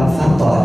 ban pháp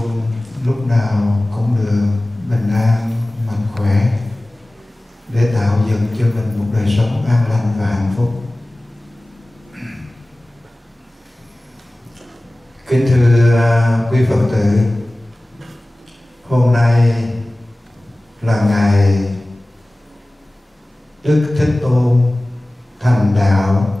thành đạo,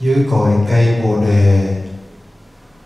dưới cội cây Bồ Đề,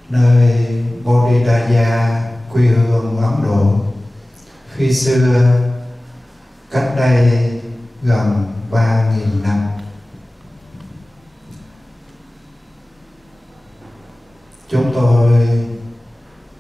nơi Bodhidaya quê hương Ấn Độ khi xưa, cách đây gần 3.000 năm. Chúng tôi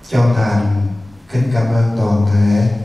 chân thành kính cảm ơn toàn thể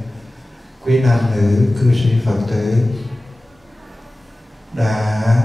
quý nam nữ cư sĩ Phật tử đã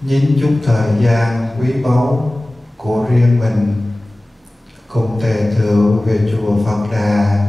nhín chút thời gian quý báu của riêng mình, cùng tề thượng về chùa Phật Đà,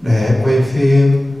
để quay phim,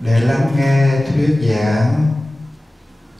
để lắng nghe thuyết giảng,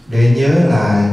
để nhớ lại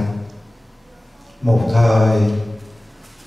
một thời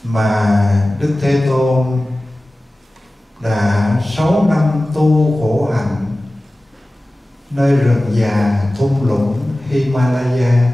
mà Đức Thế Tôn đã sáu năm tu khổ hạnh nơi rừng già thung lũng Himalaya.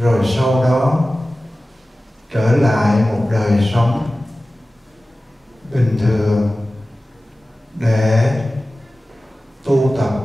Rồi sau đó trở lại một đời sống bình thường để tu tập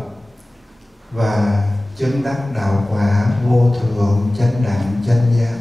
và chứng đắc đạo quả vô thượng chánh đẳng chánh giác.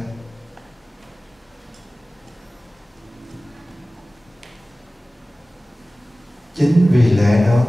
Chính vì lẽ đó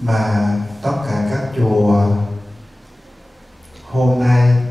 mà tất cả các chùa hôm nay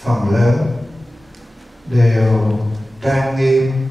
phần lớn đều trang nghiêm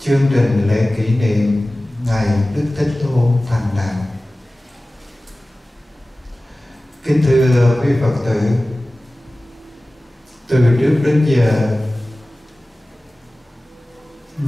chương trình lễ kỷ niệm ngày Đức Thích Tôn thành đạo. Kính thưa quý Phật tử, từ trước đến giờ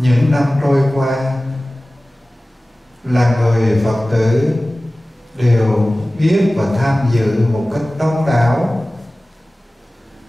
những năm trôi qua là người phật tử đều biết và tham dự một cách đông đảo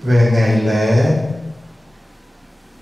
về ngày lễ.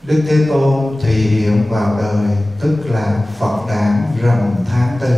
Đức Thế Tôn thị hiện vào đời, tức là Phật đản rằm tháng tư,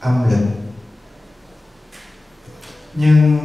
âm lịch. Nhưng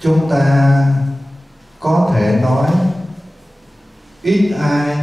chúng ta có thể nói ít ai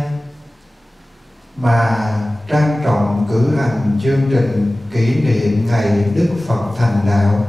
mà trang trọng cử hành chương trình kỷ niệm ngày Đức Phật thành đạo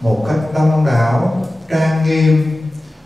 một cách đông đảo trang nghiêm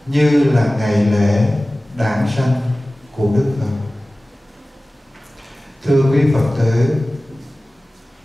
như là ngày lễ đản sanh của Đức Phật. Thưa quý Phật tử,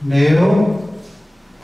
nếu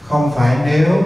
không phải nếu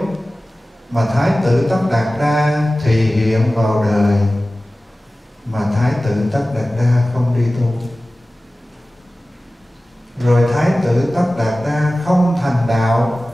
mà Thái tử Tất Đạt Đa thì hiện vào đời mà Thái tử Tất Đạt Đa không đi tu rồi Thái tử Tất Đạt Đa không thành đạo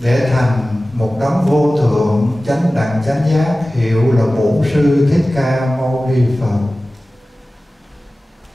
để thành một đấng vô thượng, chánh đẳng, chánh giác, hiệu là bổn sư thích ca mâu ni phật.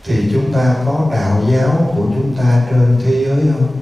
Thì chúng ta có đạo giáo của chúng ta trên thế giới không?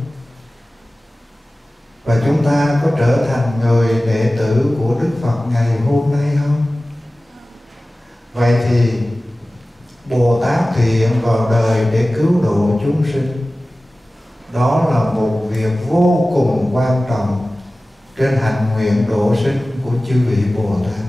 Và chúng ta có trở thành người đệ tử của đức phật ngày hôm nay không? Vậy thì bồ tát thiện vào đời để cứu độ chúng sinh đó là một việc vô cùng quan trọng trên hành nguyện độ sinh của chư vị Bồ Tát.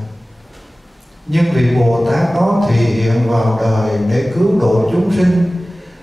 Nhưng vị Bồ Tát đó thì hiện vào đời để cứu độ chúng sinh,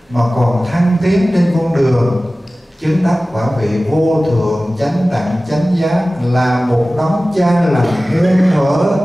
mà còn thăng tiến trên con đường, chứng đắc quả vị vô thượng chánh đẳng chánh giác là một đấng cha lành muôn thuở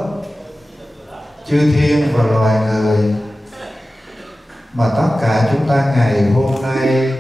chư thiên và loài người mà tất cả chúng ta ngày hôm nay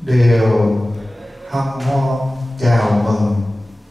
đều hân hoan chào mừng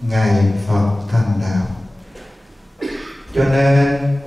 ngày Phật thành đạo. Cho nên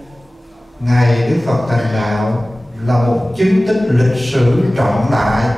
ngày Đức Phật thành đạo là một chứng tích lịch sử trọng đại.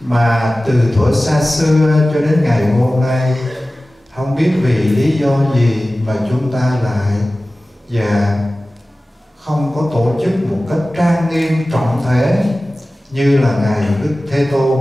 Mà từ thuở xa xưa cho đến ngày hôm nay, không biết vì lý do gì mà chúng ta lại và không có tổ chức một cách trang nghiêm, trọng thể như là ngày Đức Thế Tôn,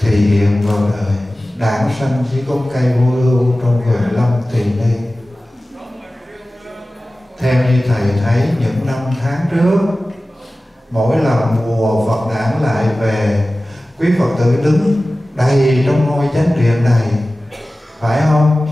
thì hiện vào đời đảng sanh chỉ có cây vô ưu trong vườn lâm tỳ ni. Theo như thầy thấy, những năm tháng trước, mỗi lần mùa Phật đản lại về, quý Phật tử đứng đầy trong ngôi chánh điện này, phải không?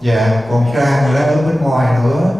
Dạ còn tràn ra ở bên ngoài nữa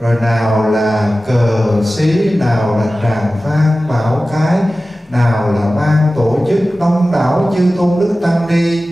rồi nào là cờ xí, nào là tràng phan bảo cái, nào là ban tổ chức đông đảo chư tôn đức tăng ni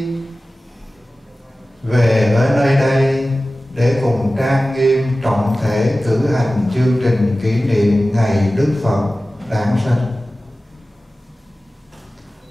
về ở nơi đây, để cùng trang nghiêm trọng thể cử hành chương trình kỷ niệm ngày Đức Phật đản sanh.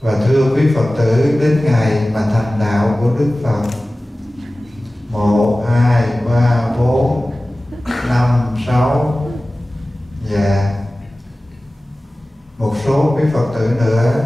Và thưa quý Phật tử, đến ngày mà thành đạo của Đức Phật, một, hai, ba, bốn, năm sáu và một số quý phật tử nữa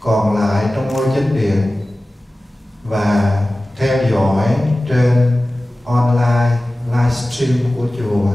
còn lại trong ngôi chính điện và theo dõi trên online livestream của chùa.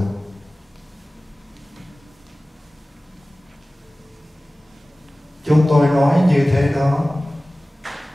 Chúng tôi nói như thế đó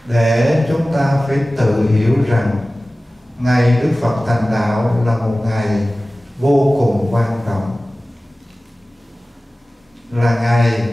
để chúng ta phải tự hiểu rằng ngày đức phật thành đạo là một ngày vô cùng quan trọng. Là ngày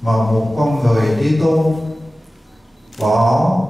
mà một con người đi tu, bỏ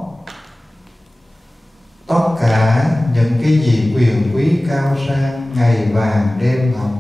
tất cả những cái gì quyền quý cao sang ngày vàng đêm hồng.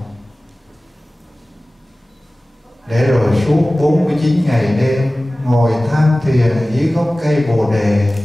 Để rồi suốt 49 ngày đêm ngồi tham thiền dưới gốc cây bồ đề,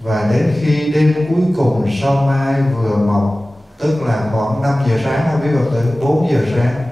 và đến khi đêm cuối cùng sau mai vừa mọc tức là khoảng 5 giờ sáng hay quý Phật tử 4 giờ sáng,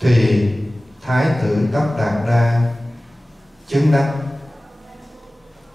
thì thái tử tất đạt đa chứng đắc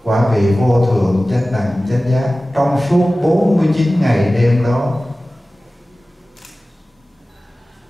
quả vị vô thượng chánh đẳng chánh giác trong suốt 49 ngày đêm đó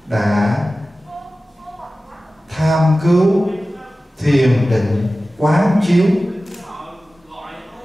đã tham cứu thiền định quán chiếu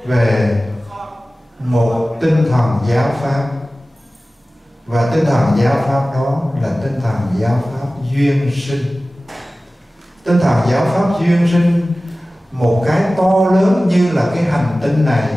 về một tinh thần giáo pháp và tinh thần giáo pháp đó là tinh thần giáo pháp duyên sinh. Tinh thần giáo pháp duyên sinh, một cái to lớn như là cái hành tinh này,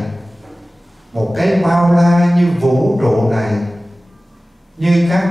một cái bao la như vũ trụ này, như các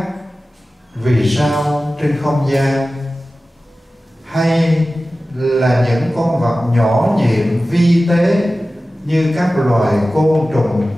vì sao trên không gian, hay là những con vật nhỏ nhiệm vi tế như các loài côn trùng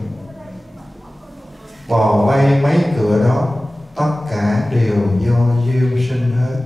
bò bay mấy cửa đó, tất cả đều do duyên sinh hết.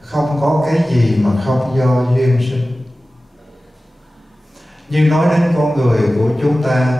Không có cái gì mà không do duyên sinh. Nhưng nói đến con người của chúng ta,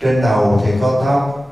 trên đầu thì có tóc,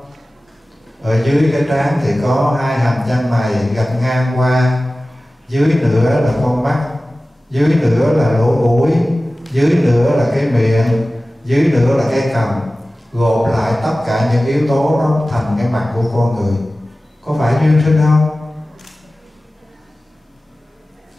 ở dưới cái trán thì có hai hàm chân mày gập ngang qua, dưới nữa là con mắt, dưới nữa là lỗ mũi, dưới nữa là cái miệng, dưới nữa là cái cằm gộp lại tất cả những yếu tố đó thành cái mặt của con người. Có phải duyên sinh không?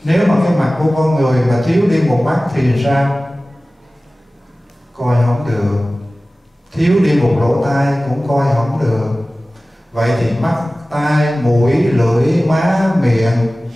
Nếu mà cái mặt của con người mà thiếu đi một mắt thì sao? Coi không được. Thiếu đi một lỗ tai cũng coi không được. Vậy thì mắt, tai, mũi, lưỡi, má, miệng,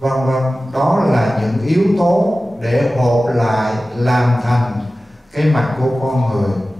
vân vân, đó là những yếu tố để hộp lại làm thành cái mặt của con người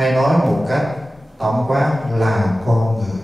hay nói một cách tổng quát là con người.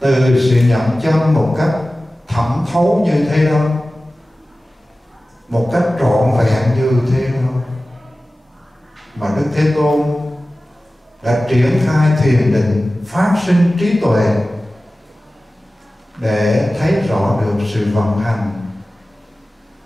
Từ sự nhận chân một cách thẩm thấu như thế đó, một cách trọn vẹn như thế đó, mà đức thế tôn đã triển khai thiền định, phát sinh trí tuệ để thấy rõ được sự vận hành,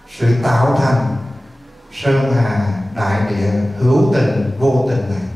sự tạo thành sơn hà đại địa hữu tình, vô tình này.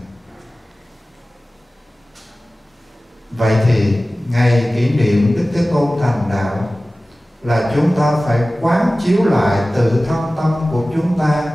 Vậy thì ngày kỷ niệm đức thế tôn thành đạo là chúng ta phải quán chiếu lại tự thân tâm của chúng ta,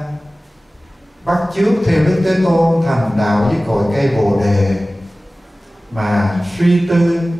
bắt chước theo đức thế tôn thành đạo với cội cây bồ đề, mà suy tư,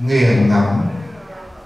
nghiền ngẫm,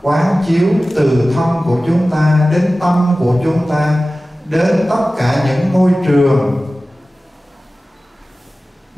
quán chiếu từ thân của chúng ta đến tâm của chúng ta đến tất cả những môi trường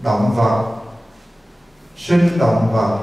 động vật, sinh động vật,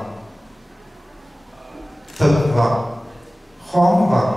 thực vật, khoáng vật,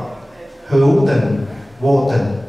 hữu tình, vô tình.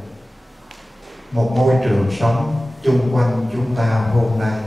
Một môi trường sống chung quanh chúng ta hôm nay.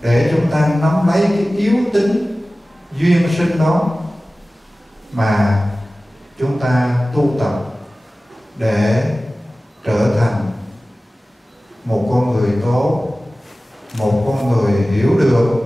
Để chúng ta nắm lấy cái yếu tính duyên sinh đó mà chúng ta tu tập để trở thành một con người tốt, một con người hiểu được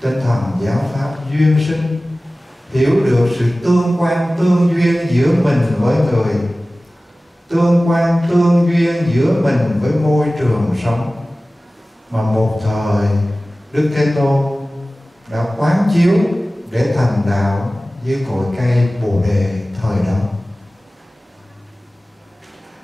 tinh thần giáo pháp duyên sinh, hiểu được sự tương quan, tương duyên giữa mình với người, tương quan, tương duyên giữa mình với môi trường sống. Mà một thời, đức thế tôn đã quán chiếu để thành đạo dưới cội cây bồ đề thời đó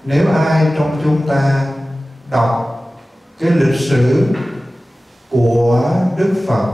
nếu ai trong chúng ta đọc cái lịch sử của đức phật,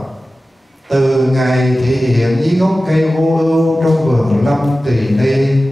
từ ngày thị hiện dưới gốc cây vô ưu trong vườn lâm tỳ ni,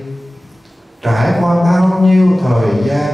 trải qua bao nhiêu thời gian,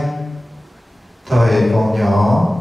thời còn nhỏ,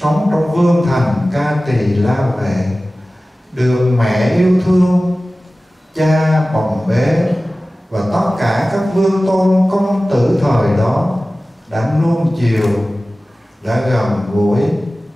sống trong vương thành ca tỳ la vệ được mẹ yêu thương, cha bồng bế và tất cả các vương tôn công tử thời đó đã nuông chiều, đã gần gũi,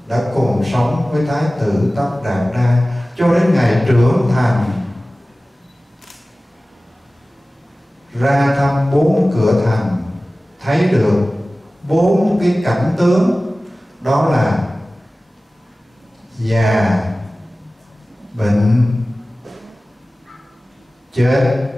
đã cùng sống với thái tử tóc đạt đa cho đến ngày trưởng thành. Ra thăm bốn cửa thành, thấy được bốn cái cảnh tướng, đó là già, bệnh, chết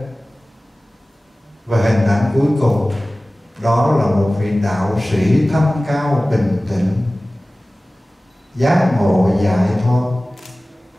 và hình ảnh cuối cùng đó là một vị đạo sĩ thanh cao bình tĩnh, giác ngộ giải thoát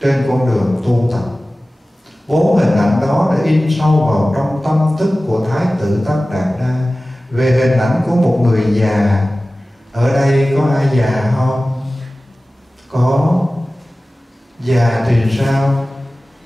trên con đường tu tập. Bốn hình ảnh đó đã in sâu vào trong tâm thức của thái tử tất đạt đa. Về hình ảnh của một người già, ở đây có ai già không? Có. Già thì sao?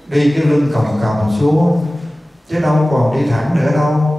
Đi cái lưng còng còng xuống, chứ đâu còn đi thẳng nữa đâu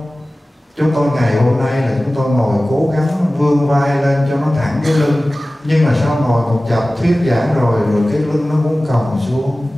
chúng tôi ngày hôm nay là chúng tôi ngồi cố gắng vươn vai lên cho nó thẳng cái lưng. Nhưng mà sau ngồi một chập thuyết giảng rồi rồi cái lưng nó muốn còng xuống.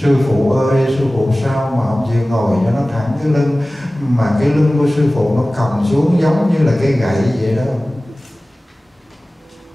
Sư phụ ơi, sư phụ sao mà ông chịu ngồi cho nó thẳng cái lưng? Mà cái lưng của sư phụ nó còng xuống giống như là cái gậy vậy đó.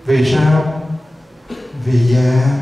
Vì sao? Vì già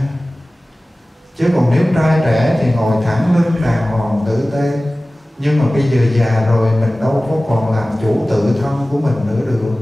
chứ còn nếu trai trẻ thì ngồi thẳng lưng đàng hoàng tử tế nhưng mà bây giờ già rồi, mình đâu có còn làm chủ tự thân của mình nữa được.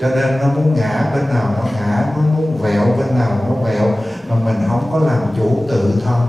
Cho nên nó muốn ngã bên nào nó ngã, nó muốn vẹo bên nào nó vẹo, mà mình không có làm chủ tự thân.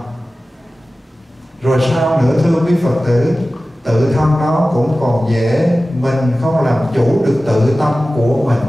Rồi sao nữa, thưa quý phật tử? Tự thân đó cũng còn dễ, mình không làm chủ được tự tâm của mình.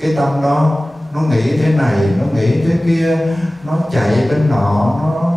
Cái tâm đó, nó nghĩ thế này, nó nghĩ thế kia, nó chạy bên nọ, nó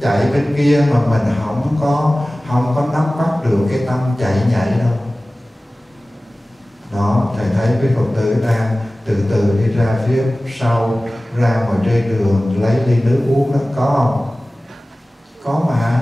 chạy bên kia mà mình không có không có nắm bắt được cái tâm chạy nhảy đâu. Đó, thầy thấy quý phật tử đang từ từ đi ra phía sau, ra ngoài trên đường, lấy ly nước uống đó, có không? Có mà.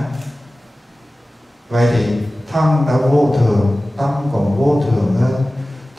Vậy thì thân đã vô thường, tâm còn vô thường hơn.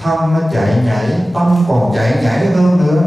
Thân nó chạy nhảy, tâm còn chạy nhảy hơn nữa.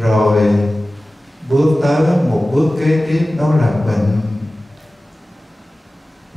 Rồi, bước tới một bước kế tiếp, đó là bệnh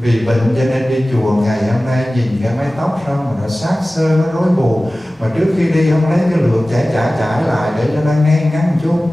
vì bệnh cho nên đi chùa ngày hôm nay nhìn cái mái tóc xong mà nó sát sơ nó rối bù. Mà trước khi đi không lấy cái lược chải chải chải lại để cho nó ngay ngắn một chút.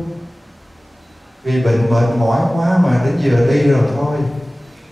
Vì bệnh mệt mỏi quá mà đến giờ đi rồi thôi.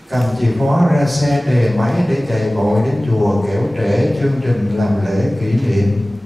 Cầm chìa khóa ra xe đề máy để chạy vội đến chùa kẻo trễ chương trình làm lễ kỷ niệm.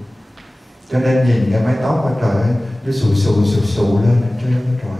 Cho nên nhìn cái mái tóc ở trời, nó sụ sụ sụ sụ lên ở trên trời.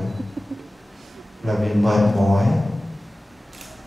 Là vì mệt mỏi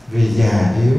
vì già yếu.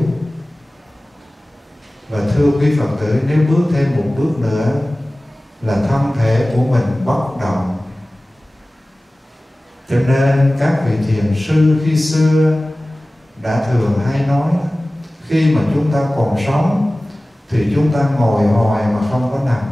Và thưa quý phật tử, nếu bước thêm một bước nữa là thân thể của mình bất động. Cho nên các vị thiền sư khi xưa đã thường hay nói khi mà chúng ta còn sống thì chúng ta ngồi hoài mà không có nằm.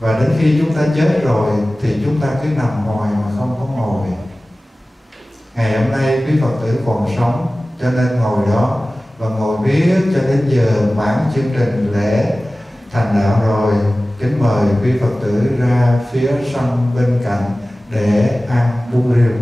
Và đến khi chúng ta chết rồi thì chúng ta cứ nằm hoài mà không có ngồi ngày hôm nay quý phật tử còn sống, cho nên ngồi đó và ngồi biết cho đến giờ mãn chương trình lễ thành đạo rồi. Kính mời quý phật tử ra phía sân bên cạnh để ăn bún riêu.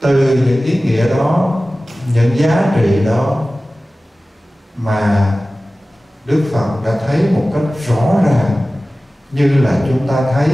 Từ những ý nghĩa đó, những giá trị đó mà Đức Phật đã thấy một cách rõ ràng như là chúng ta thấy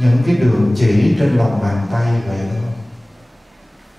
những cái đường chỉ trên lòng bàn tay vậy đó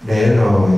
để rồi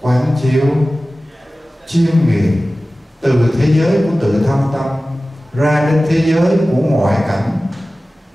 quán chiếu, chiêm nghiệm từ thế giới của tự thâm tâm ra đến thế giới của ngoại cảnh.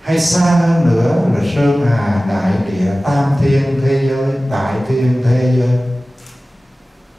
Hay xa hơn nữa là sơn hà đại địa, tam thiên thế giới, đại thiên thế giới.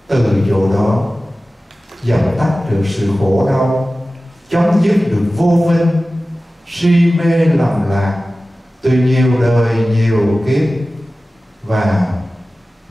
Từ chỗ đó, dập tắt được sự khổ đau chấm dứt được vô minh si mê lầm lạc từ nhiều đời, nhiều kiếp. Và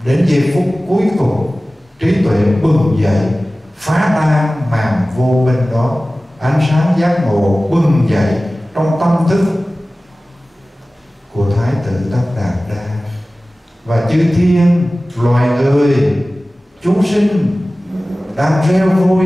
đến giây phút cuối cùng, trí tuệ bừng dậy, phá tan màn vô minh đó. Ánh sáng giác ngộ bừng dậy trong tâm thức của thái tử tất đạt đa. Và chư thiên loài người, chúng sinh đang reo vui,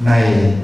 này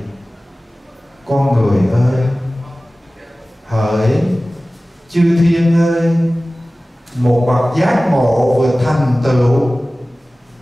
con người ơi. Hỡi chư thiên ơi, một bậc giác ngộ vừa thành tựu,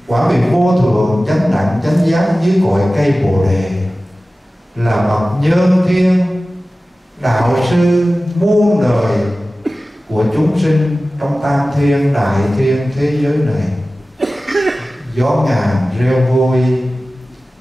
quả vị vô thượng chánh đẳng, chánh giác dưới cội cây bồ đề, là bậc nhân thiên, đạo sư muôn đời của chúng sinh trong tam thiên, đại thiên thế giới này. Gió ngàn reo vui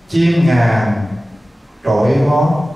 chim ngàn trỗi hót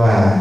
và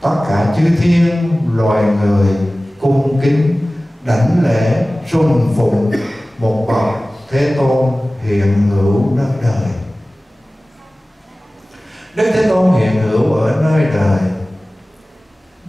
tất cả chư thiên loài người cung kính đảnh lễ sùng phụng một bậc thế tôn hiện hữu nơi đời. Đức thế tôn hiện hữu ở nơi đời.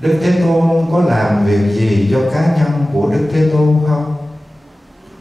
Đức thế tôn có làm việc gì cho cá nhân của đức thế tôn không?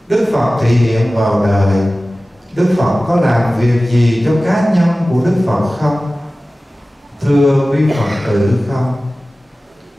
Đức phật thị hiện vào đời. Đức phật có làm việc gì cho cá nhân của đức phật không? Thưa quý phật tử không?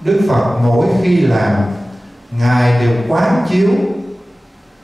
Đức phật mỗi khi làm, ngài đều quán chiếu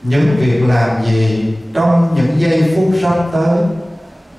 những việc làm gì trong những giây phút sắp tới.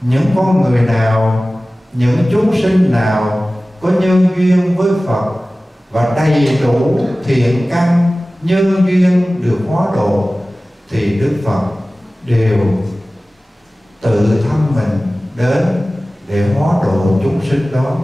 Những con người nào, những chúng sinh nào có nhân duyên với phật và đầy đủ thiện căn, nhân duyên được hóa độ, thì đức phật đều tự thân mình đến để hóa độ chúng sinh đó,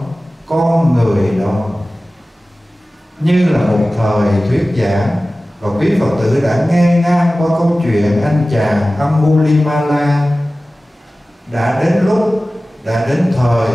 con người đó. Như là một thời thuyết giảng, và quý phật tử đã nghe ngang qua câu chuyện anh chàng Amulimala đã đến lúc, đã đến thời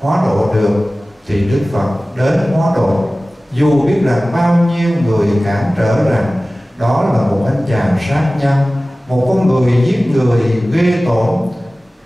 hóa độ được, thì Đức Phật đến hóa độ. Dù biết rằng bao nhiêu người cản trở rằng đó là một anh chàng sát nhân, một con người giết người ghê tổn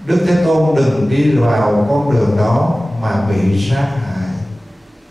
Đức Thế Tôn đừng đi vào con đường đó mà bị sát hại.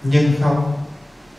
Nhưng không,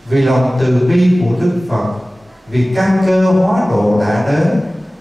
vì lòng từ bi của Đức Phật, vì căn cơ hóa độ đã đến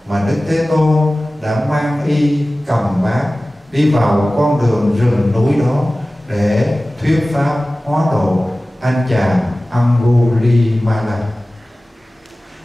mà Đức Thế Tôn đã mang y cầm bát đi vào con đường rừng núi đó để thuyết pháp hóa độ anh chàng Angulimala.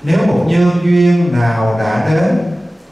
Nếu một nhân duyên nào đã đến,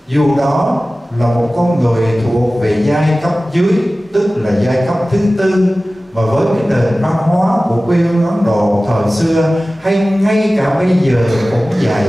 dù đó là một con người thuộc về giai cấp dưới, tức là giai cấp thứ tư. Và với cái nền văn hóa của quê hương Ấn Độ thời xưa, hay ngay cả bây giờ cũng vậy.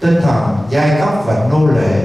Tinh thần giai cấp và nô lệ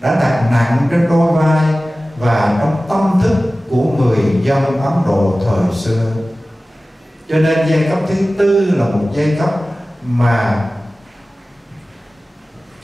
đã đặt nặng trên đôi vai và trong tâm thức của người dân Ấn Độ thời xưa. Cho nên giai cấp thứ tư là một giai cấp mà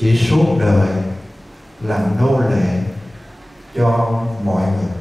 chỉ suốt đời làm nô lệ cho mọi người.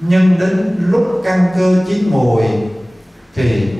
Nhưng đến lúc căn cơ chín mùi thì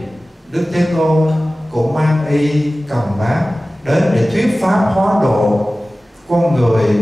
đức thế tôn cũng mang y cầm bát đến để thuyết pháp hóa độ con người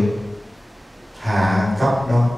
hạ cấp đó.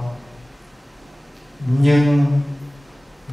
Nhưng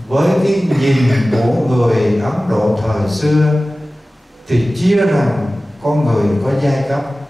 với cái nhìn của người ấn độ thời xưa thì chia rằng con người có giai cấp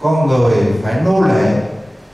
con người phải nô lệ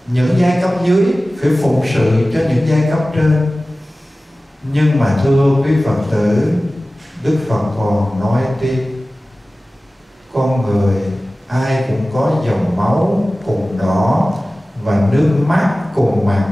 những giai cấp dưới, phải phụng sự cho những giai cấp trên. Nhưng mà thưa quý phật tử, đức phật còn nói tiếp, con người ai cũng có dòng máu cùng đỏ và nước mắt cùng mặn.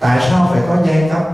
Tại sao phải có giai cấp?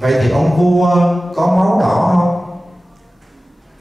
Vậy thì ông vua có máu đỏ không?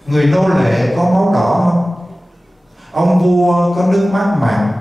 Người nô lệ có máu đỏ không? Ông vua có nước mắt mặn.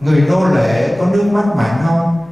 Người nô lệ có nước mắt mặn không?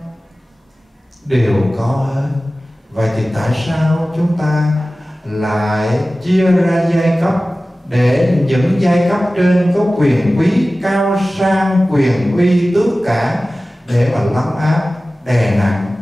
Đều có hết. Vậy thì tại sao chúng ta lại chia ra giai cấp? Để những giai cấp trên có quyền quý cao sang quyền uy tước cả để mà lấn áp đè nặng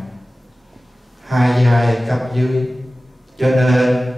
hai giai cấp dưới. Cho nên,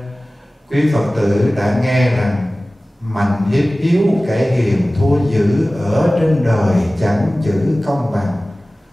quý phật tử đã nghe rằng mạnh hiếp yếu kẻ hiền thua dữ ở trên đời chẳng chữ công bằng.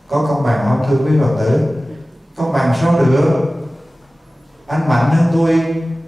Có công bằng không, thưa quý phật tử? Công bằng sao được? Anh mạnh hơn tôi,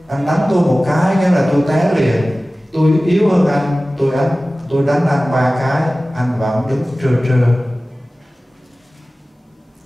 anh đánh tôi một cái, nghĩa là tôi té liền. Tôi yếu hơn anh, tôi đánh tôi đánh anh ba cái, anh vẫn đứng trơ trơ.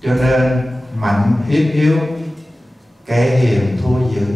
Cho nên, mạnh hiếp yếu kẻ hiền thua dữ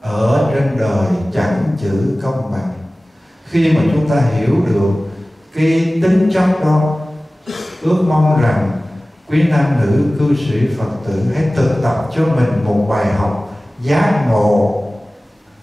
ở trên đời chẳng chữ công bằng khi mà chúng ta hiểu được cái tính chất đó, ước mong rằng quý nam nữ, cư sĩ phật tử hãy thực tập cho mình một bài học giác ngộ.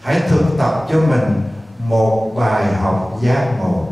Hãy thực tập cho mình một bài học giác ngộ.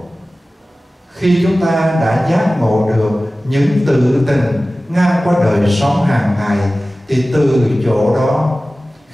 Khi chúng ta đã giác ngộ được những tự tình ngang qua đời sống hàng ngày, thì từ chỗ đó,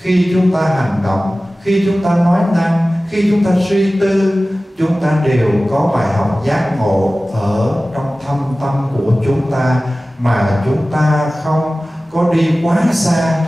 khi chúng ta hành động, khi chúng ta nói năng, khi chúng ta suy tư chúng ta đều có bài học giác ngộ ở trong thâm tâm của chúng ta, mà chúng ta không có đi quá xa.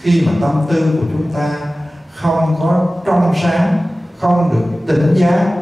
Khi mà tâm tư của chúng ta không có trong sáng, không được tỉnh giác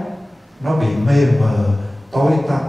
nó bị mê mờ, tối tăm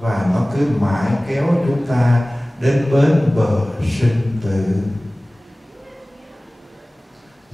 và nó cứ mãi kéo chúng ta đến bến bờ sinh tử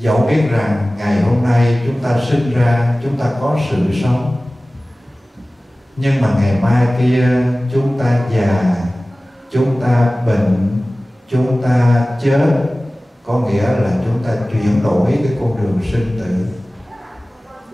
dẫu biết rằng ngày hôm nay chúng ta sinh ra, chúng ta có sự sống. Nhưng mà ngày mai kia, chúng ta già, chúng ta bệnh, chúng ta chết. Có nghĩa là chúng ta chuyển đổi cái con đường sinh tử.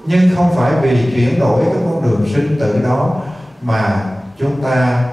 Nhưng không phải vì chuyển đổi cái con đường sinh tử đó mà chúng ta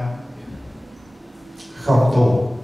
không tu.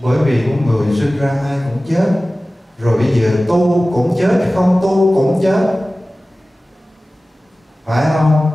Bởi vì con người sinh ra ai cũng chết rồi bây giờ tu cũng chết không? Tu cũng chết. Phải không?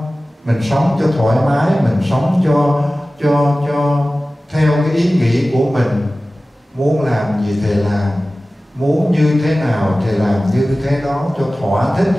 Mình sống cho thoải mái, mình sống cho cho cho theo cái ý nghĩ của mình. Muốn làm gì thì làm. Muốn như thế nào thì làm như thế đó cho thỏa thích.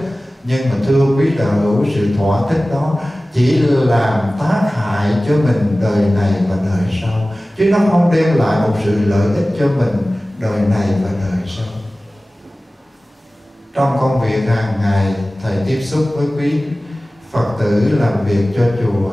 Nhưng mà thưa quý đạo hữu, sự thỏa thích đó chỉ làm tác hại cho mình đời này và đời sau. Chứ nó không đem lại một sự lợi ích cho mình đời này và đời sau trong công việc hàng ngày, thầy tiếp xúc với quý phật tử làm việc cho chùa.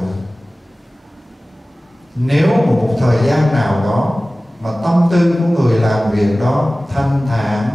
Nếu một thời gian nào đó mà tâm tư của người làm việc đó thanh thản,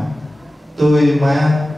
tươi mát,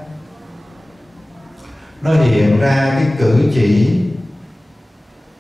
nó hiện ra cái cử chỉ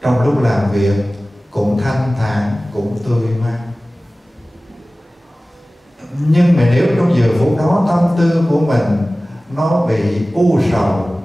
trong lúc làm việc cũng thanh thản, cũng tươi mát. Nhưng mà nếu trong giờ phút đó tâm tư của mình nó bị u sầu,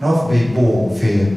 nó bị buồn phiền,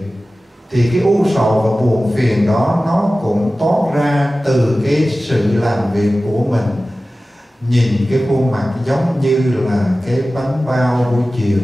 thì cái u sầu và buồn phiền đó nó cũng toát ra từ cái sự làm việc của mình. Nhìn cái khuôn mặt giống như là cái bánh bao buổi chiều.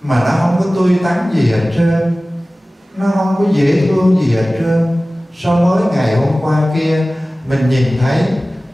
Mà nó không có tươi tắn gì hết trơn, nó không có dễ thương gì hết trơn. So với ngày hôm qua kia, mình nhìn thấy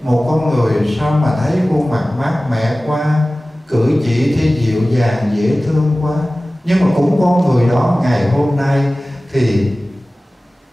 một con người sao mà thấy khuôn mặt mát mẻ quá cử chỉ thế dịu dàng dễ thương quá. Nhưng mà cũng con người đó ngày hôm nay thì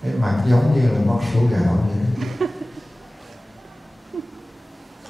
cái mặt giống như là mất số gạo vậy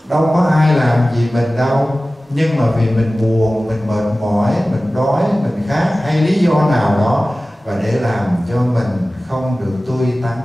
đâu có ai làm gì mình đâu nhưng mà vì mình buồn mình mệt mỏi mình đói mình khát hay lý do nào đó và để làm cho mình không được tươi tắn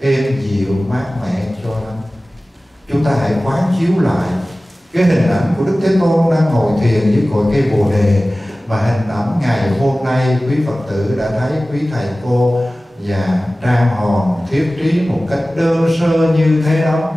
êm dịu mát mẻ cho lắm chúng ta hãy quán chiếu lại cái hình ảnh của đức thế tôn đang ngồi thiền dưới cội cây bồ đề. Và hình ảnh ngày hôm nay, quý phật tử đã thấy quý thầy cô và trang hòn thiết trí một cách đơn sơ như thế đó.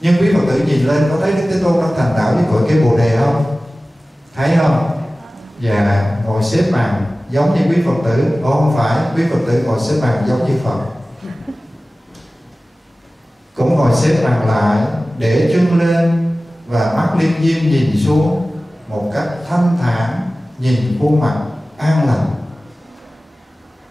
Nhưng quý phật tử nhìn lên có thấy đức thế tôn đang thành đạo với cội cây bồ đề không? Thấy không? Và ngồi xếp bằng giống như quý phật tử. Ồ, không phải, quý phật tử ngồi xếp bằng giống như phật. Cũng ngồi xếp bằng lại để chân lên và mắt liên diêm nhìn xuống một cách thanh thản, nhìn khuôn mặt an lành.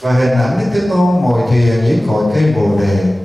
Và hình ảnh Đức Thế Tôn ngồi thiền dưới cội cây Bồ đề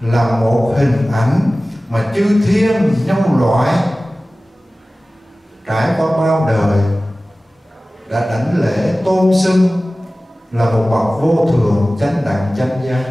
là một hình ảnh mà chư thiên nhân loại trải qua bao đời đã đảnh lễ tôn xưng là một bậc vô thường chánh đẳng chánh giác.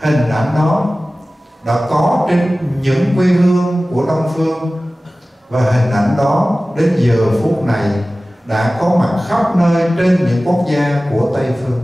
Hình ảnh đó đã có trên những quê hương của đông phương. Và hình ảnh đó đến giờ phút này đã có mặt khắp nơi trên những quốc gia của tây phương.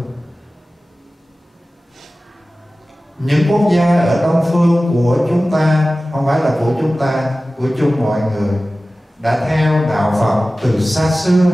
Những quốc gia ở đông phương của chúng ta, không phải là của chúng ta, của chung mọi người, đã theo đạo phật từ xa xưa,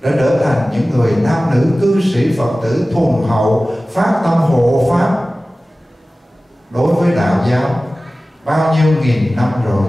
đã trở thành những người nam nữ cư sĩ phật tử thuần hậu, phát tâm hộ pháp đối với đạo giáo, bao nhiêu nghìn năm rồi.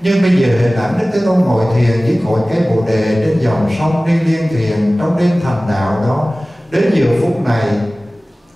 Nhưng bây giờ hình ảnh Đức Thế Tôn ngồi thiền với cội cái bồ đề trên dòng sông đi liên thiền trong đêm thành đạo đó, đến giờ phút này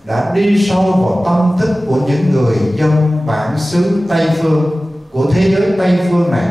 đã đi sâu vào tâm thức của những người dân bản xứ Tây Phương, của thế giới Tây Phương này.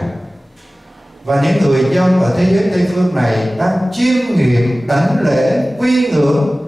Và những người dân ở thế giới Tây Phương này đang chiêm nghiệm đảnh lễ quy ngưỡng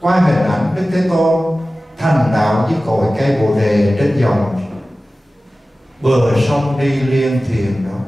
qua hình ảnh Đức Thế Tôn thành đạo với cội cây bồ đề trên dòng. Bờ sông đi liên thiền đó.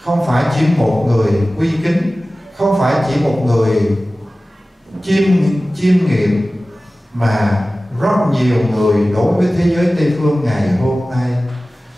Không phải chỉ một người quy kính, không phải chỉ một người chiêm chiêm nghiệm, mà rất nhiều người đối với thế giới tây phương ngày hôm nay,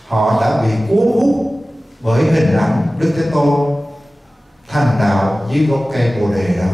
họ đã bị cuốn hút bởi hình ảnh đức thế tôn thành đạo dưới gốc cây bồ đề đó.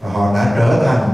Và họ đã trở thành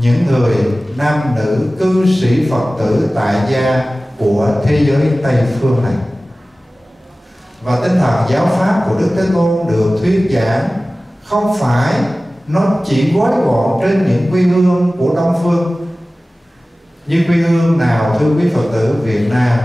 những người nam nữ cư sĩ phật tử tại gia của thế giới tây phương này. Và tinh thần giáo pháp của đức thế tôn được thuyết giảng không phải nó chỉ gói gọn trên những quê hương của đông phương. Như quê hương nào, thưa quý phật tử, việt nam,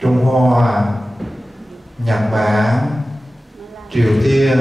trung hoa, Nhật Bản, Triều Tiên,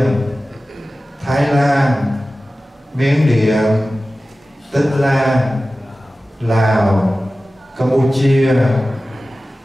Thái Lan, Miến Điện Tích Lan Lào Campuchia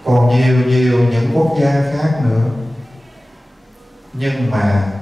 còn nhiều nhiều những quốc gia khác nữa. Nhưng mà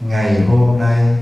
ngày hôm nay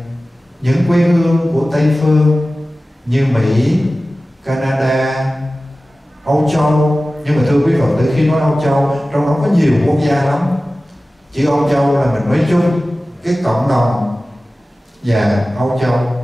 những quê hương của Tây phương như Mỹ, Canada, Âu Châu nhưng mà thưa quý Phật tử khi nói Âu Châu trong đó có nhiều quốc gia lắm. Chỉ Âu Châu là mình nói chung cái cộng đồng và Âu Châu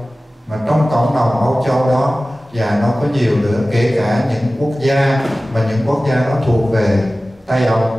mà trong cộng đồng Âu Châu đó, và nó có nhiều nữa, kể cả những quốc gia mà những quốc gia đó thuộc về Tây Âu,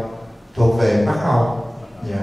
thuộc về Bắc Âu. Yeah.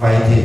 vậy thì,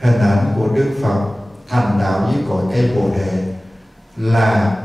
hình ảnh của Đức Phật thành đạo dưới cội cây Bồ đề là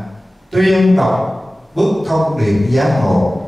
tuyên đọc bức thông điệp giác ngộ.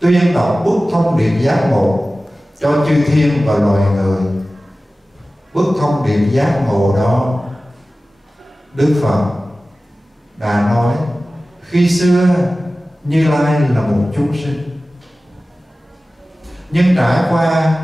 Tuyên đọc bức thông điệp giác ngộ cho chư thiên và loài người bức thông điệp giác ngộ đó, Đức Phật đã nói, khi xưa, Như Lai là một chúng sinh. Nhưng trải qua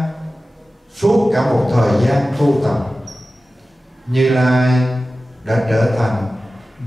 suốt cả một thời gian tu tập, Như Lai đã trở thành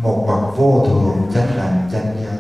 một bậc vô thượng chánh đẳng chánh giác.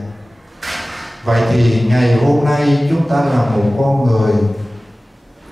Vậy thì ngày hôm nay chúng ta là một con người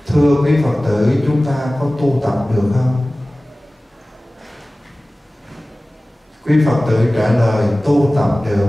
thưa quý phật tử, chúng ta có tu tập được không? Quý phật tử trả lời, tu tập được.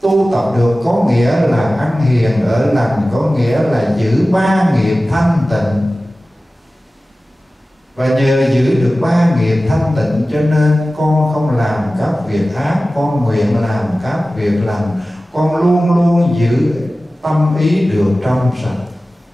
Tu tập được có nghĩa là ăn hiền, ở lành có nghĩa là giữ ba nghiệp thanh tịnh. Và nhờ giữ được ba nghiệp thanh tịnh cho nên con không làm các việc ác, con nguyện làm các việc lành. Con luôn luôn giữ tâm ý được trong sạch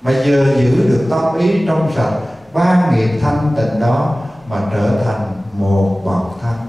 mà giờ giữ được tâm ý trong sạch, ba nghiệp thanh tịnh đó mà trở thành một bậc thánh.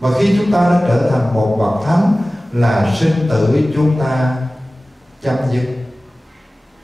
Và khi chúng ta đã trở thành một bậc thánh là sinh tử chúng ta chấm dứt.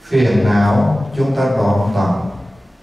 Phiền não chúng ta đoạn tận,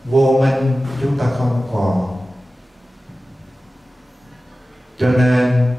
vô minh chúng ta không còn. Cho nên,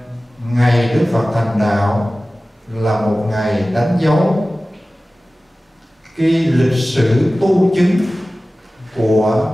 ngày đức phật thành đạo là một ngày đánh dấu cái lịch sử tu chứng của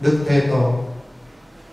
đức thế tôn.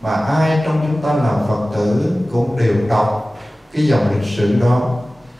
Mà ai trong chúng ta làm phật tử cũng đều đọc cái dòng lịch sử đó,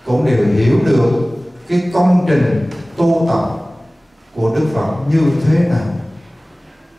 cũng đều hiểu được cái công trình tu tập của đức phật như thế nào.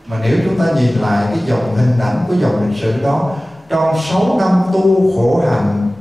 Mà nếu chúng ta nhìn lại cái dòng hình ảnh của dòng lịch sử đó, trong 6 năm tu khổ hạnh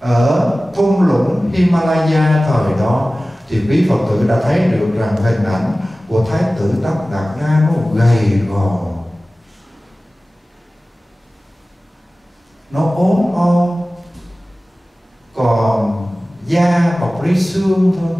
ở thung lũng Himalaya thời đó thì quý Phật tử đã thấy được rằng hình ảnh của Thái tử tóc Đạt na nó gầy gò. Nó ốm o. Còn da bọc lấy xương thôi.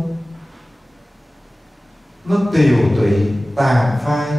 Nó tiều tụy, tàn phai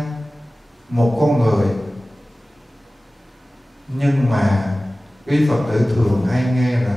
một con người. Nhưng mà quý phật tử thường hay nghe là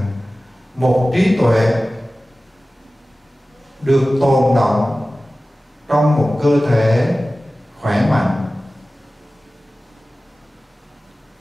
một trí tuệ được tồn động trong một cơ thể khỏe mạnh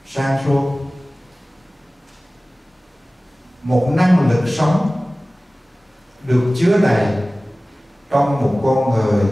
sang suốt. Một năng lực sống được chứa đầy trong một con người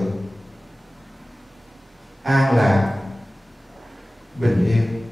an lạc, bình yên.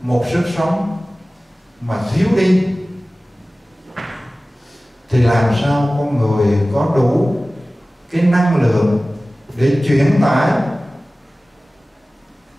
Một sức sống mà thiếu đi thì làm sao con người có đủ cái năng lượng để chuyển tải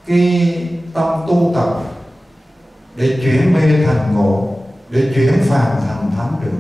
cái tâm tu tập để chuyển mê thành ngộ, để chuyển phàm thành thánh được?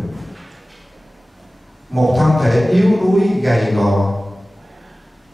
Một thân thể yếu đuối, gầy gò,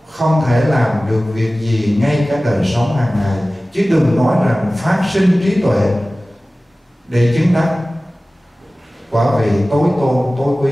không thể làm được việc gì ngay cả đời sống hàng ngày. Chứ đừng nói rằng phát sinh trí tuệ để chứng đắc quả vị tối tôn, tối quý.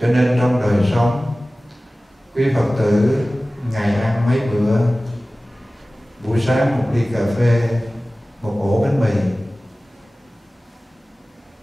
Cho nên trong đời sống, quý phật tử, ngày ăn mấy bữa, buổi sáng một ly cà phê, một ổ bánh mì,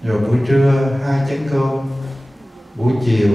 rồi buổi trưa hai chén cơm, buổi chiều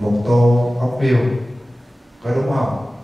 một tô ốc biêu có đúng không?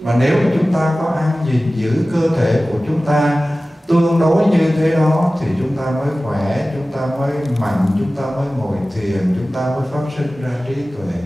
Mà nếu chúng ta có ăn gìn giữ cơ thể của chúng ta tương đối như thế đó thì chúng ta mới khỏe, chúng ta mới mạnh, chúng ta mới ngồi thiền, chúng ta mới phát sinh ra trí tuệ.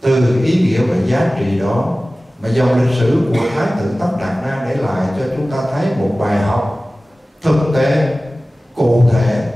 Từ ý nghĩa và giá trị đó mà dòng lịch sử của thái tử tất đạt ra để lại cho chúng ta thấy một bài học thực tế, cụ thể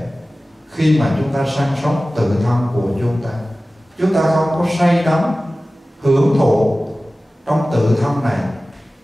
khi mà chúng ta săn sóc tự thân của chúng ta. Chúng ta không có say đắm, hưởng thụ trong tự thân này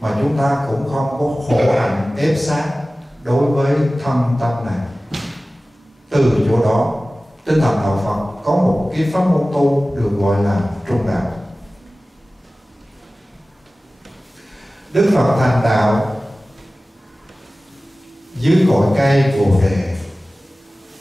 mà chúng ta cũng không có khổ hạnh ép sát đối với thân tâm này. Từ chỗ đó, tinh thần đạo Phật có một cái pháp môn tu được gọi là trung đạo. Đức Phật thành đạo dưới cội cây bồ đề.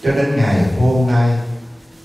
Cho đến ngày hôm nay,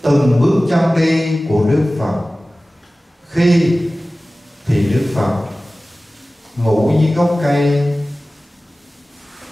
từng bước chân đi của Đức Phật, khi thì Đức Phật ngủ dưới gốc cây.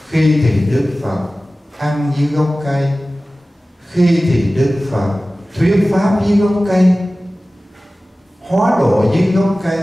Khi thì Đức Phật ăn dưới gốc cây. Khi thì Đức Phật thuyết pháp dưới gốc cây. Hóa độ dưới gốc cây.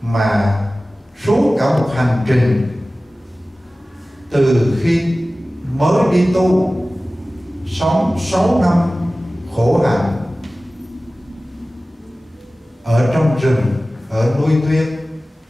Mà suốt cả một hành trình, từ khi mới đi tu, sống 6 năm khổ hạnh, ở trong rừng, ở nuôi tuyết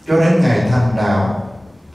cho đến ngày thành đạo,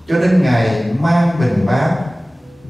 cho đến ngày mang bình bát,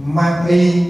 mang y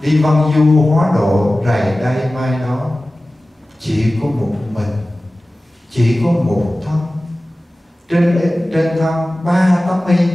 đi văn du hóa độ rày đây mai đó, chỉ có một mình, chỉ có một thân. Trên trên thân ba tấm y,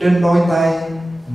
trên đôi tay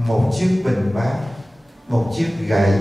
một chiếc bình bát, một chiếc gậy,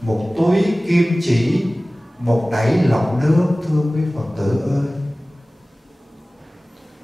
một túi kim chỉ, một đẩy lọc nước, thưa quý phật tử ơi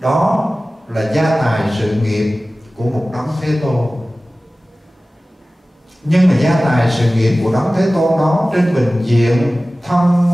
đó là gia tài sự nghiệp của một đấng thế tôn. Nhưng mà gia tài sự nghiệp của đấng thế tôn đó trên bình diện thân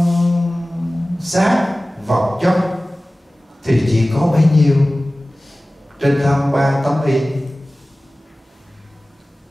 xác, vật chất thì chỉ có bấy nhiêu trên thân ba tấm y.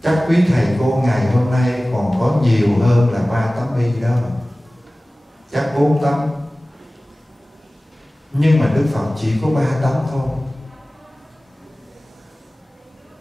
Chắc quý thầy cô ngày hôm nay còn có nhiều hơn là ba tấm y đó. Chắc bốn tấm nhưng mà đức phật chỉ có ba tấm thôi.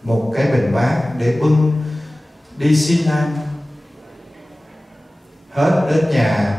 Một cái bình bát để bưng đi xin ăn hết đến nhà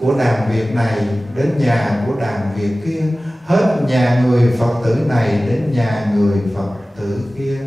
của đàn Việt này đến nhà của đàn Việt kia. Hết nhà người Phật tử này đến nhà người Phật tử kia.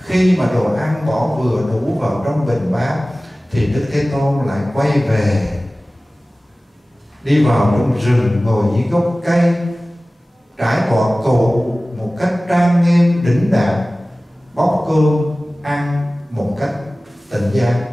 Khi mà đồ ăn bỏ vừa đủ vào trong bình bát, thì Đức Thế Tôn lại quay về đi vào trong rừng ngồi dưới gốc cây, trải bọ cụ một cách trang nghiêm, đỉnh đạt bóc cơm, ăn một cách tình giác.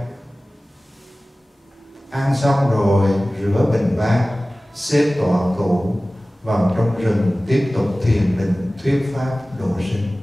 Ăn xong rồi, rửa bình bát, xếp tọa cụ vào trong rừng tiếp tục thiền định thuyết pháp độ sinh.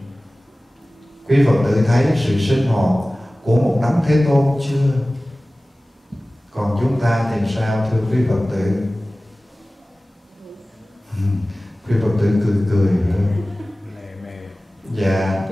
Quý phật tử thấy sự sinh hoạt của một đấng thế tôn chưa? Còn chúng ta thì sao, thưa quý phật tử? Quý phật tử cười cười. Nữa dạ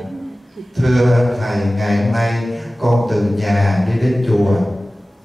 thưa thầy ngày hôm nay con từ nhà đi đến chùa.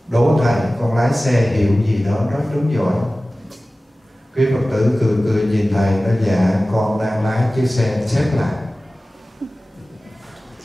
Đố thầy con lái xe hiệu gì đó nói đúng giỏi. Quý phật tử cười cười nhìn thầy nói dạ con đang lái chiếc xe xếp lại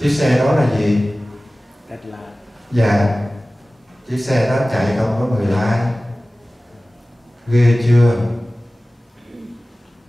chiếc xe đó là gì? Dạ chiếc xe đó chạy không có người lái. Ghê chưa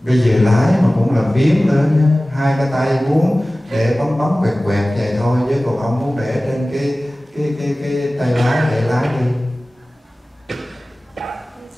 bây giờ lái mà cũng là biếm lên hai cái tay muốn để bấm bấm quẹt quẹt vậy thôi, chứ còn ông muốn để trên cái cái cái cái tay lái để lái đi.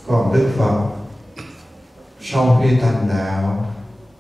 Còn đức phật, sau khi thành đạo,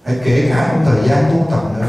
hãy kể cả trong thời gian tu tập nữa,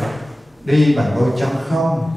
đi bằng đôi chân không.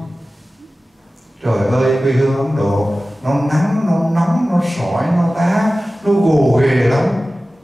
Trời ơi, quê hương ấn độ, nó nắng, nó nóng, nó sỏi, nó đá nó gồ ghề lắm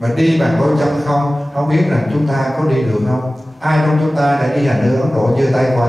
mà đi bằng đôi chân không không biết rằng chúng ta có đi được không? Ai trong chúng ta đã đi hành hương ấn độ giơ tay coi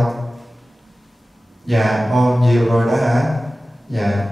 dạ ồ nhiều rồi đó hả? Dạ.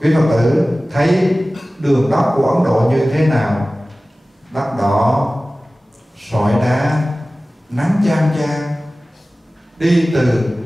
Quý phật tử, thấy đường đất của ấn độ như thế nào? Đất đỏ, sỏi đá, nắng chang chang. Đi từ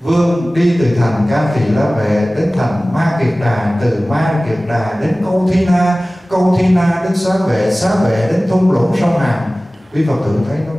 vương, đi từ thành ca phì la vệ đến thành ma kiệt đà, từ ma kiệt đà đến câu thi na câu thi na đến xá vệ xá vệ đến thung lũng sông hàn. Quý phật tử thấy nó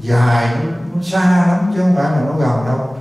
dài nó, nó xa lắm chứ không phải là nó gần đâu.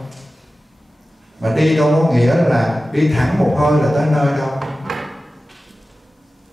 Mà đi đâu có nghĩa là đi thẳng một hơi là tới nơi đâu.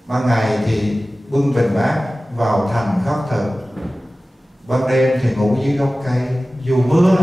Ban ngày thì bưng bình bát vào thành khóc thực. Ban đêm thì ngủ dưới gốc cây dù mưa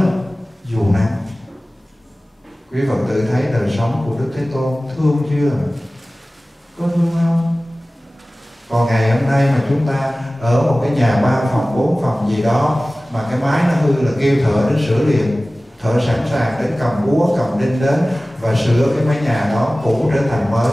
dù nắng. Quý phật tử thấy đời sống của đức thế tôn thương chưa? Có thương không? Còn ngày hôm nay mà chúng ta ở một cái nhà ba phòng, bốn phòng gì đó, mà cái mái nó hư là kêu thợ đến sửa liền. Thợ sẵn sàng đến cầm búa, cầm đinh đến và sửa cái mái nhà đó cũ trở thành mới.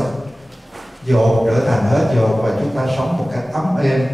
Dột trở thành hết dột và chúng ta sống một cách ấm êm.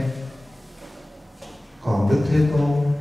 Còn đức thế tôn,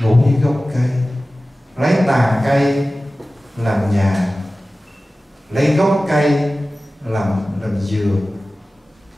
ngủ dưới gốc cây, lấy tàn cây làm nhà, lấy gốc cây làm làm giường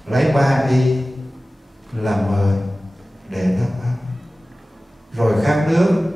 lấy ba y làm mời để thắp ấm rồi khát nước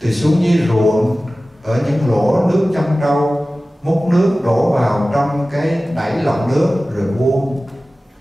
thì xuống dưới ruộng, ở những lỗ nước trong trâu, múc nước đổ vào trong cái đẩy lọc nước rồi buông.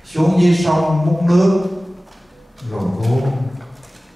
Xuống dưới sông múc nước, rồi buông.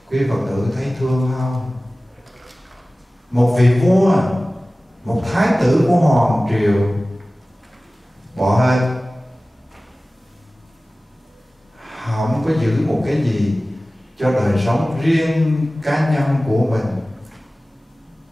Quý phật tử thấy thương không? Một vị vua, một thái tử của hoàng triều, bỏ hết. Không có giữ một cái gì cho đời sống riêng cá nhân của mình.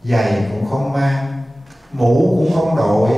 Giày cũng không mang, mũ cũng không đội,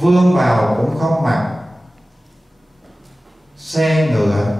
vương vào cũng không mặc, xe ngựa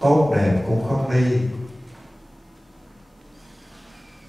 tốt đẹp cũng không đi.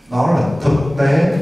Đó là thực tế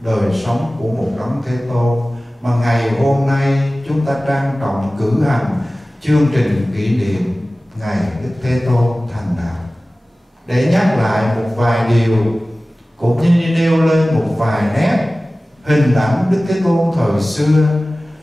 đời sống của một đấng thế tôn. Mà ngày hôm nay chúng ta trang trọng cử hành chương trình kỷ niệm ngày đức thế tôn thành đạo. Để nhắc lại một vài điều, cũng như nêu lên một vài nét hình ảnh đức thế tôn thời xưa,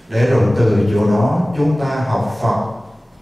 để rồi từ chỗ đó chúng ta học phật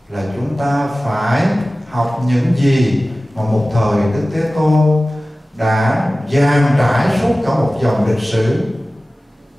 là chúng ta phải học những gì mà một thời đức thế tôn đã dàn trải suốt cả một dòng lịch sử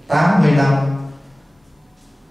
80 năm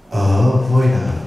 ở với đời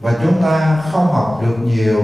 và chúng ta không học được nhiều,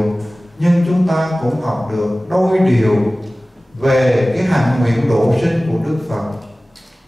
nhưng chúng ta cũng học được đôi điều về cái hạnh nguyện độ sinh của Đức Phật,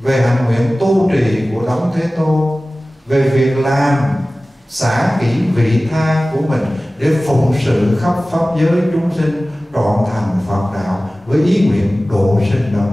về hạnh nguyện tu trì của Đấng Thế Tôn, về việc làm, xả kỹ vị tha của mình để phụng sự khắp pháp giới chúng sinh trọn thành Phật đạo với ý nguyện độ sinh đó.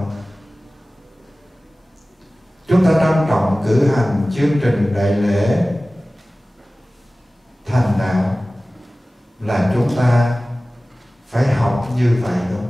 Chúng ta trân trọng cử hành chương trình đại lễ thành đạo là chúng ta phải học như vậy thôi.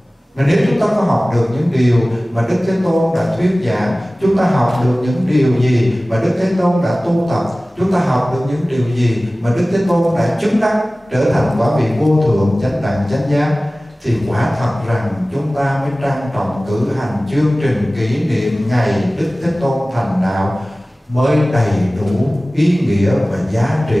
mà nếu chúng ta có học được những điều mà Đức Thế Tôn đã thuyết giảng, Chúng ta học được những điều gì mà Đức Thế Tôn đã tu tập, Chúng ta học được những điều gì mà Đức Thế Tôn đã chứng đắc Trở thành quả vị vô thượng chánh đẳng chánh giác, Thì quả thật rằng chúng ta mới trang trọng cử hành chương trình kỷ niệm ngày Đức Thế Tôn thành đạo Mới đầy đủ ý nghĩa và giá trị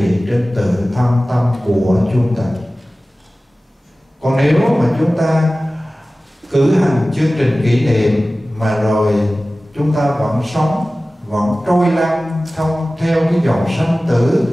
trên tự thân tâm của chúng ta. Còn nếu mà chúng ta cử hành chương trình kỷ niệm mà rồi chúng ta vẫn sống, vẫn trôi lăn không theo cái dòng sanh tử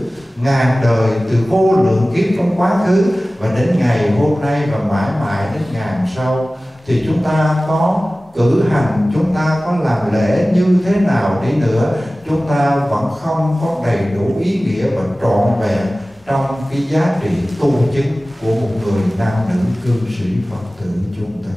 ngàn đời từ vô lượng kiếp trong quá khứ và đến ngày hôm nay và mãi mãi đến ngàn sau, thì chúng ta có cử hành, chúng ta có làm lễ như thế nào đi nữa chúng ta vẫn không có đầy đủ ý nghĩa và trọn vẹn trong cái giá trị tu chứng của một người nam nữ cư sĩ phật tử chúng ta.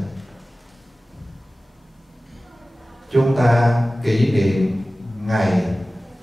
Chúng ta kỷ niệm ngày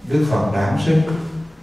Đức Phật đản sinh,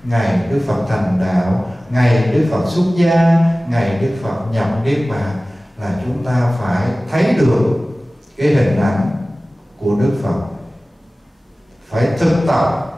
ngày Đức Phật thành đạo, ngày Đức Phật xuất gia, ngày Đức Phật nhập niết bàn là chúng ta phải thấy được cái hình ảnh của Đức Phật phải thực tập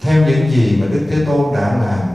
theo những gì mà Đức Thế Tôn đã làm,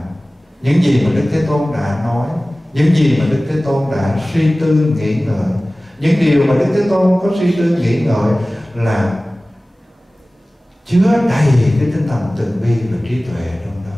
những gì mà Đức Thế Tôn đã nói, những gì mà Đức Thế Tôn đã suy tư nghĩ ngợi. Những điều mà Đức Thế Tôn có suy tư nghĩ ngợi là chứa đầy cái tinh thần từ bi và trí tuệ trong đó.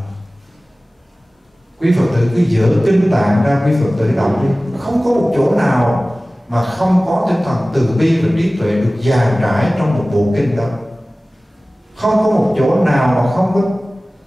Quý phật tử cứ dỡ kinh tạng ra, quý phật tử đọc đi. Không có một chỗ nào mà không có tinh thần từ bi và trí tuệ được dàn trải trong một bộ kinh đó không có một chỗ nào mà không có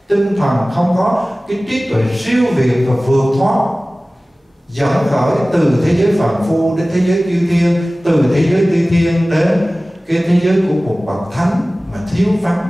tinh thần, không có cái trí tuệ siêu việt và vượt thoát. Dẫn khởi từ thế giới phạm phu đến thế giới chư thiên, từ thế giới chư thiên đến cái thế giới của một bậc thánh mà thiếu vắng.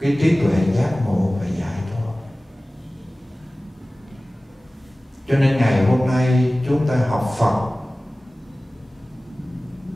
Cái trí tuệ giác ngộ và giải thoát. Cho nên ngày hôm nay chúng ta học Phật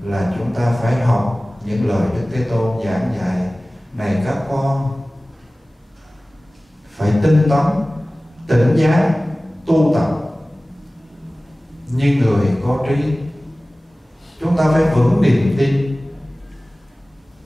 là chúng ta phải học những lời Đức Thế Tôn giảng dạy, này các con, phải tinh tấn, tỉnh giác, tu tập. Như người có trí, chúng ta phải vững niềm tin.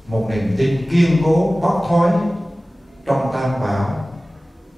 Một niềm tin kiên cố, bất thối trong tam bảo,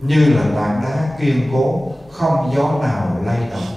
như là tảng đá kiên cố, không gió nào lay động.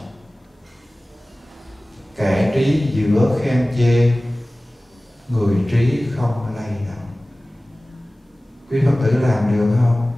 Kẻ trí giữa khen chê người trí không lay động. Quý phật tử làm được không?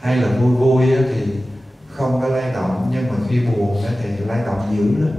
Hay là vui vui thì không có lay động nhưng mà khi buồn thì lay động dữ lắm.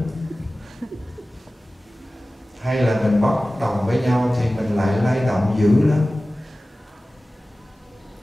Hay là mình bất đồng với nhau thì mình lại lay động dữ lắm.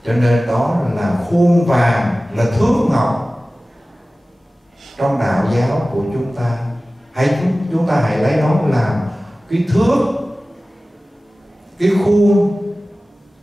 Cho nên đó là khuôn vàng là thước ngọc trong đạo giáo của chúng ta. Hãy chúng, chúng ta hãy lấy nó làm cái thước cái khuôn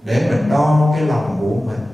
để mình đo cái lòng của mình,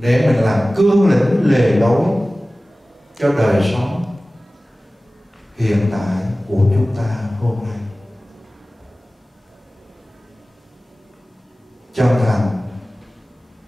để mình làm cương lĩnh lề lối cho đời sống hiện tại của chúng ta hôm nay. Chân thành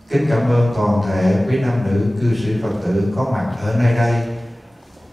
kính cảm ơn toàn thể quý nam nữ cư sĩ phật tử có mặt ở nơi đây,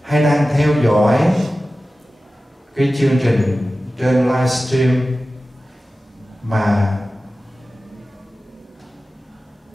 hay đang theo dõi cái chương trình trên livestream mà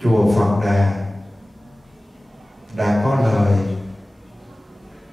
chùa Phật Đà đã có lời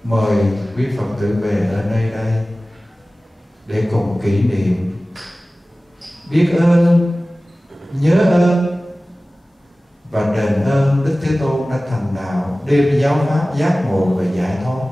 mời quý Phật tử về ở nơi đây để cùng kỷ niệm. Biết ơn, nhớ ơn và đền ơn Đức Thế Tôn đã thành đạo, đem giáo pháp giác ngộ và giải thoát,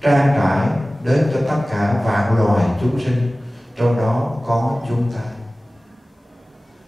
trang trải đến cho tất cả vạn loài chúng sinh trong đó có chúng ta.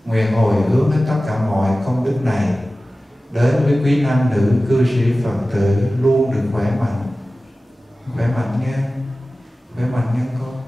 Nguyện hồi hướng hết tất cả mọi công đức này, đến với quý nam nữ cư sĩ phật tử luôn được khỏe mạnh. Khỏe mạnh nghe khỏe mạnh nghe con.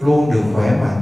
Luôn được khỏe mạnh.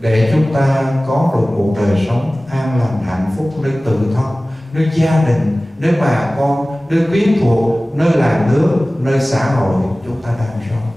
Để chúng ta có được một đời sống an lành, hạnh phúc, nơi tự thân, nơi gia đình, nơi bà con, nơi quyến thuộc, nơi làng nước, nơi xã hội, chúng ta đang sống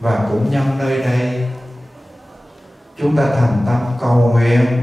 và cũng nhân nơi đây, chúng ta thành tâm cầu nguyện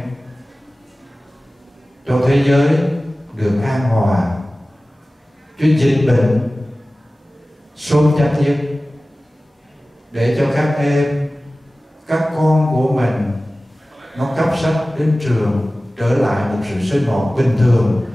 cho thế giới được an hòa, cho dịch bệnh sớm chấm dứt, để cho các em, các con của mình nó cấp sách đến trường, trở lại một sự sinh hoạt bình thường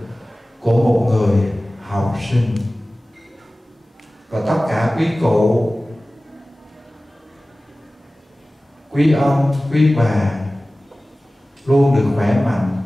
của một người học sinh. Và tất cả quý cụ quý ông quý bà luôn được khỏe mạnh,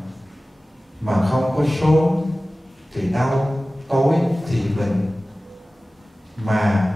mà không có số thì đau, tối thì bệnh. Mà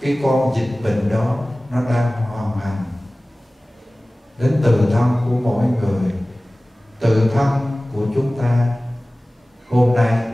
cái con dịch bệnh đó, nó đang hoàn hành. Đến từ thân của mỗi người, từ thân của chúng ta, hôm nay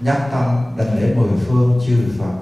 nhắc tâm đảnh lễ mười phương chư Phật.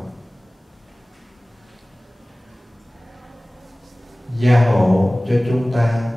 Gia hộ cho chúng ta.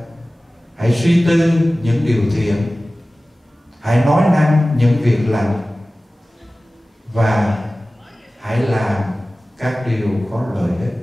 Hãy suy tư những điều thiện. Hãy nói năng những việc lành. Và hãy làm các điều có lợi ích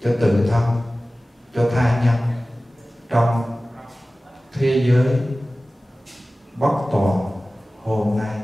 cho tự thân, cho tha nhân trong thế giới bất toàn hôm nay.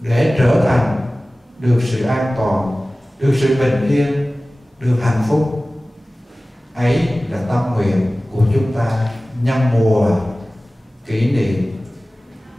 Để trở thành được sự an toàn, được sự bình yên, được hạnh phúc ấy là tâm nguyện của chúng ta nhân mùa kỷ niệm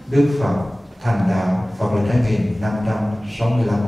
Đức Phật thành đạo Phật lịch 2565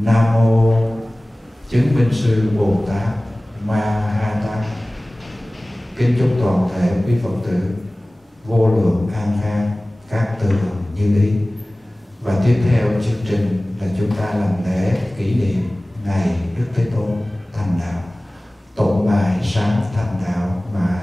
Nam mô chứng minh sư Bồ Tát Ma Ha Tát. Kính chúc toàn thể quý Phật tử vô lượng an khang các tường như ý. Và tiếp theo chương trình là chúng ta làm lễ kỷ niệm ngày Đức Thế Tôn thành đạo, tụng bài sáng thành đạo mà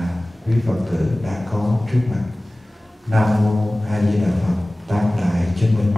quý Phật tử đã có trước mặt. Nam mô A Di Đà Phật. Tam đại chứng minh.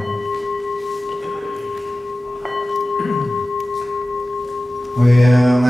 Nguyện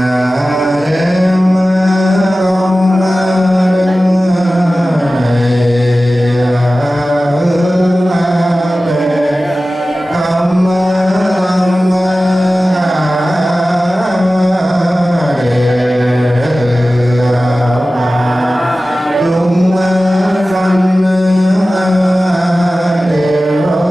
đem